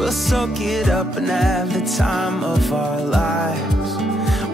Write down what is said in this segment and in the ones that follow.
We'll soak it up and have the time of our lives.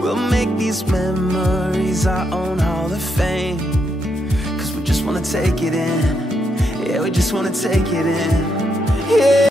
We'll make these memories our own Hall of Fame. Cause we just wanna take it in. Yeah, we just wanna take it in.